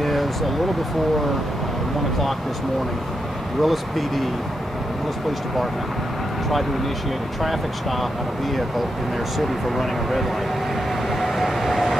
is a little before uh, 1 o'clock this morning, Willis PD, Willis Police Department, tried to initiate a traffic stop on a vehicle in their city for running a red light.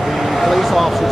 The police officers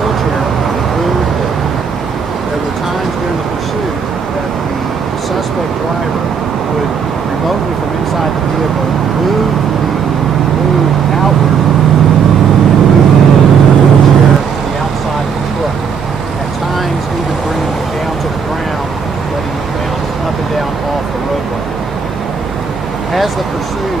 as the pursuit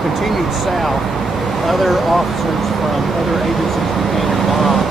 continued south, other officers from other agencies became involved,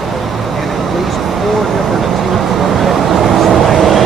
and at least four different attempts were made to slay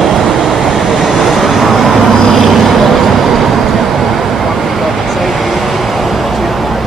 public safety, an attempt by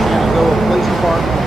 Police Department,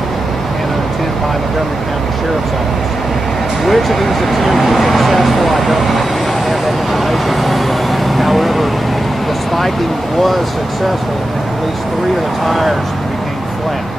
and an attempt by Montgomery County Sheriff's Office. Which of these attempts was successful Viking was successful and at least three of the tires became flat.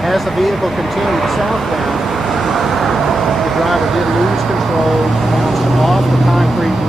As the vehicle continued southbound, the driver did lose control, bounced off the concrete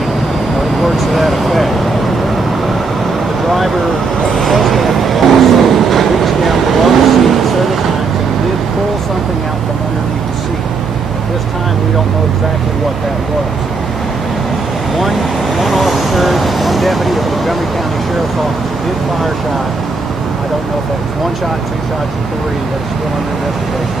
one shot, two shots, and three that's still under investigation.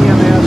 EMS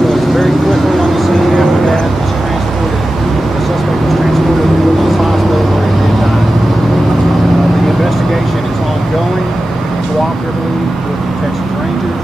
uh, very quickly on the scene after that. Was transported. The suspect was transported to Hospital where he did the investigation is ongoing, cooperatively with the Texas Rangers,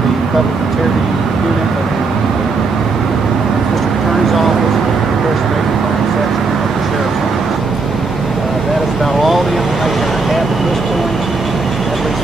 the Public Integrity Unit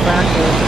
back there.